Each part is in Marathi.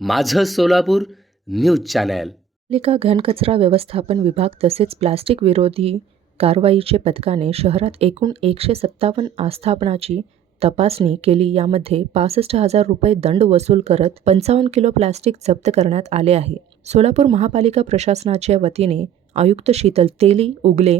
माझं सोलापूर न्यूज चॅनल. पालिका घनकचरा व्यवस्थापन विभाग तसेच प्लास्टिक विरोधी कारवाईचे पथकाने शहरात एकूण एकशे सत्तावन्न आस्थापनाची तपासणी केली. यामध्ये पासष्ट हजार रुपये दंड वसूल करत पंचावन्न किलो प्लास्टिक जप्त करण्यात आले आहे. सोलापूर महापालिका प्रशासनाच्या वतीने आयुक्त शीतल तेली उगले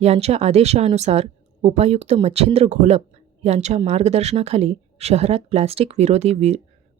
यांच्या आदेशानुसार उपायुक्त मच्छिंद्र घोलप यांच्या मार्गदर्शनाखाली शहरात प्लास्टिक विरोधी वि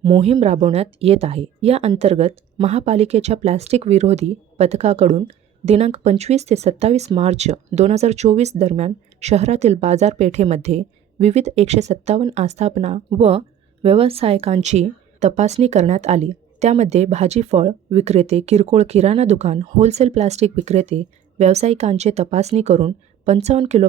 मोहीम राबवण्यात येत आहे. या अंतर्गत महापालिकेच्या प्लास्टिक विरोधी पथकाकडून दिनांक पंचवीस ते सत्तावीस मार्च दोन हजार चोवीस दरम्यान शहरातील बाजारपेठेमध्ये विविध एकशे सत्तावन्न आस्थापना व व्यावसायिकांची तपासणी करण्यात आली. त्यामध्ये भाजी फळ विक्रेते किरकोळ किराणा दुकान होलसेल प्लास्टिक विक्रेते व्यावसायिकांची तपासणी करून पंचावन्न किलो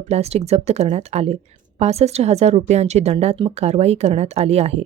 प्लास्टिक जप्त करण्यात आले. पासष्ट हजार रुपयांची दंडात्मक कारवाई करण्यात आली आहे.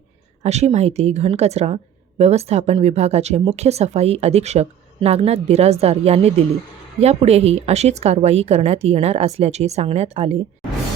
अशी माहिती घनकचरा व्यवस्थापन विभागाचे मुख्य सफाई अधीक्षक नागनाथ बिराजदार यांनी दिली. यापुढेही अशीच कारवाई करण्यात येणार असल्याचे सांगण्यात आले.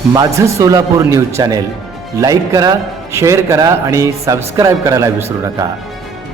माझं सोलापूर न्यूज चॅनेल लाईक करा शेअर करा आणि सबस्क्राईब करायला विसरू नका.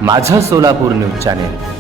माझं सोलापूर न्यूज चॅनेल.